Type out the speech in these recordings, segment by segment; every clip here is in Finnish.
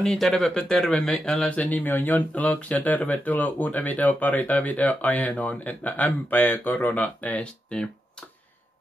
niin, tervepä terve. Meikäläisen nimi on Jonttu Loks ja tervetuloa uuteen videopari. Tämä video aiheena on, että MP-koronatesti.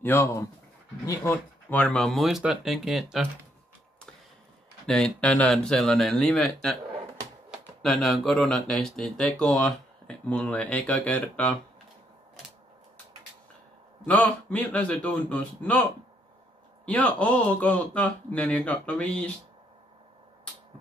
Joo, niin on varmaan muistattekin, että näin tänään sellainen live, että tänään koronatestin tekoa. Mulle eikä kertaa. No, miltä se tuntuisi? No, ja ok, 4 kautta 5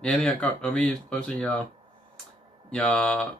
4 kautta 5 tosiaan. Ja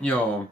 joo.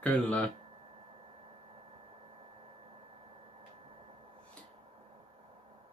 Kyllä.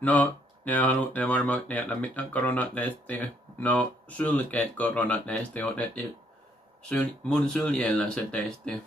No, ne haluat ne varmaan tietää mitä koronatestiä. No, sylke koronatesti otettiin syl, mun syljellä se testi.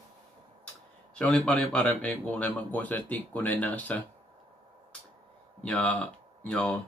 Se oli paljon parempi kuulemma kuin se tikku nenässä. Ja joo.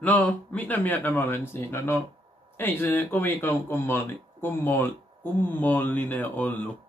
No, mitä mieltä mä olen siinä? No, ei se kovinkaan kummalli, kummol, kummallinen ollut.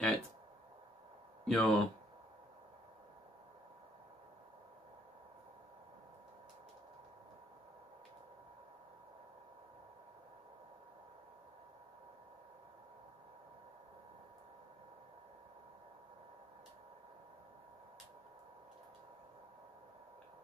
Et, joo.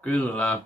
Kyllä.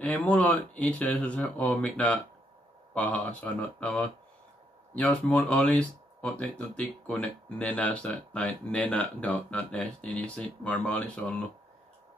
Ei mulla itse asiassa ole mitään pahaa sanottavaa. Jos mulla olisi otettu tikku nenässä tai nenä kautta testi, niin sit varmaan olisi ollut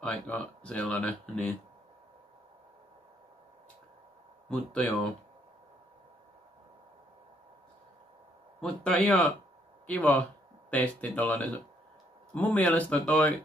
aika sellainen, niin. Mutta joo. Mutta ihan kiva testi tollanen. Mun mielestä toi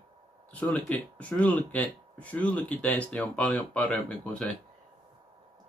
sylki, sylke, sylkitesti on paljon parempi kuin se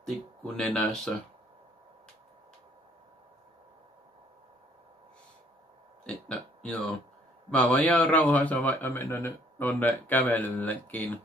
tikku nenässä. Että joo. Mä voin ihan rauhassa vaikka mennä nyt tonne kävelyllekin.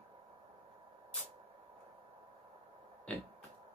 Et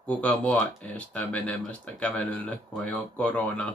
kuka mua estää menemästä kävelylle, kun ei ole korona.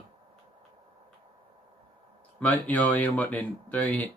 Mä jo ilmoitin töihin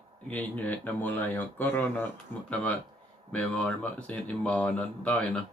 että mulla ei ole korona, mutta mä menen varmaan silti maanantaina.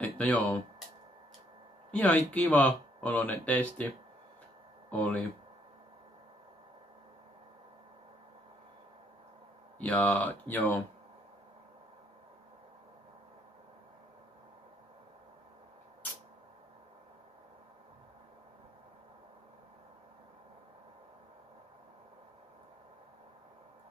Että joo. Ihan kiva oloinen testi oli. Ja joo.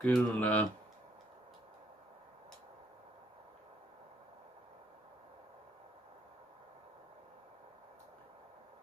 Kyllä.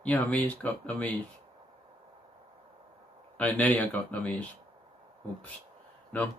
Ihan 5 kautta 5. Ai 4 kautta 5. Ups. No.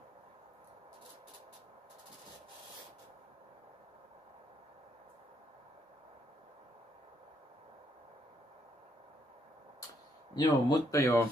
Joo, mutta joo.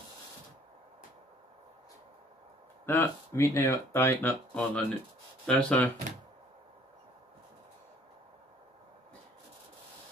Nää video taina olla nyt tässä.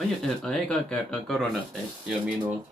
Ajatellaan eka kertaa koronatestiä minulta.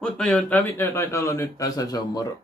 Mutta joo, tämä video taitaa olla nyt tässä, se on moro.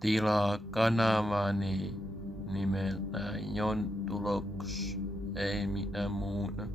Tilaa kanavani nimeltään Jontuloks, ei mitään muuta.